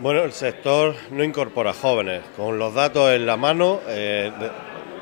Bueno, el sector no incorpora jóvenes. Con los datos en la mano eh,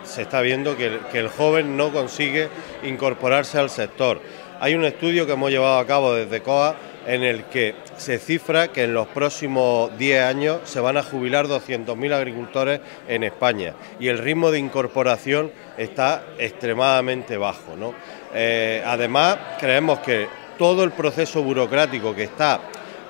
se está viendo que el, joven no consigue incorporarse al sector. Hay un estudio que hemos llevado a cabo desde COA en el que se cifra que en los próximos 10 años se van a jubilar 200.000 agricultores en España y el ritmo de incorporación está extremadamente bajo. Eh, además, creemos que todo el proceso burocrático que está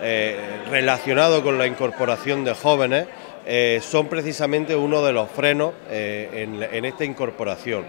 eh, relacionado con la incorporación de jóvenes eh, son precisamente uno de los frenos eh, en, esta incorporación.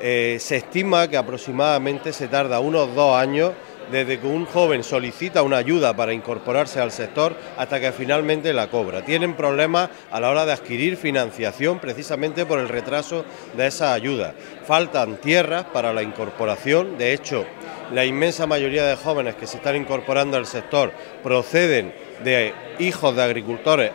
se estima que aproximadamente se tarda unos dos años desde que un joven solicita una ayuda para incorporarse al sector hasta que finalmente la cobra. Tienen problemas a la hora de adquirir financiación precisamente por el retraso de esa ayuda. Faltan tierras para la incorporación, de hecho, la inmensa mayoría de jóvenes que se están incorporando al sector proceden de hijos de agricultores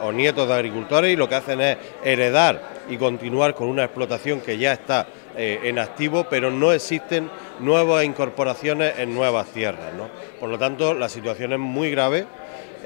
o nietos de agricultores y lo que hacen es heredar y continuar con una explotación que ya está eh, en activo, pero no existen nuevas incorporaciones en nuevas tierras. Por lo tanto, la situación es muy grave.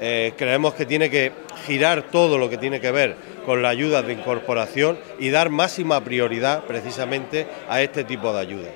Eh, creemos que tiene que girar todo lo que tiene que ver con la ayuda de incorporación y dar máxima prioridad precisamente a este tipo de ayudas.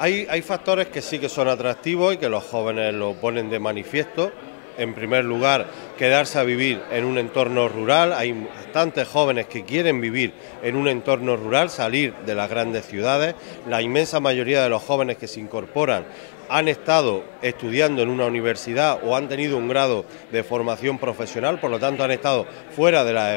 Hay, factores que sí que son atractivos y que los jóvenes lo ponen de manifiesto. En primer lugar, quedarse a vivir en un entorno rural. Hay bastantes jóvenes que quieren vivir en un entorno rural, salir de las grandes ciudades. La inmensa mayoría de los jóvenes que se incorporan han estado estudiando en una universidad o han tenido un grado de formación profesional, por lo tanto han estado fuera de las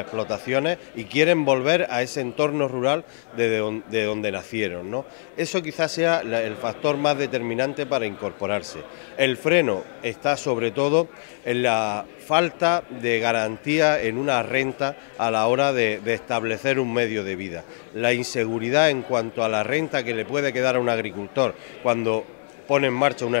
explotaciones y quieren volver a ese entorno rural de, donde, nacieron. ¿no? Eso quizás sea el factor más determinante para incorporarse. El freno está sobre todo la falta de garantía en una renta a la hora de, de establecer un medio de vida. La inseguridad en cuanto a la renta que le puede quedar a un agricultor cuando pone en marcha una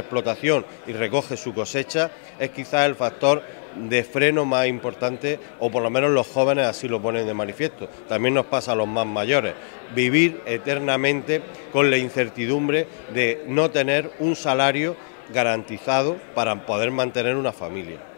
explotación y recoge su cosecha, es quizás el factor de freno más importante, o por lo menos los jóvenes así lo ponen de manifiesto. También nos pasa a los más mayores, vivir eternamente con la incertidumbre de no tener un salario garantizado para poder mantener una familia.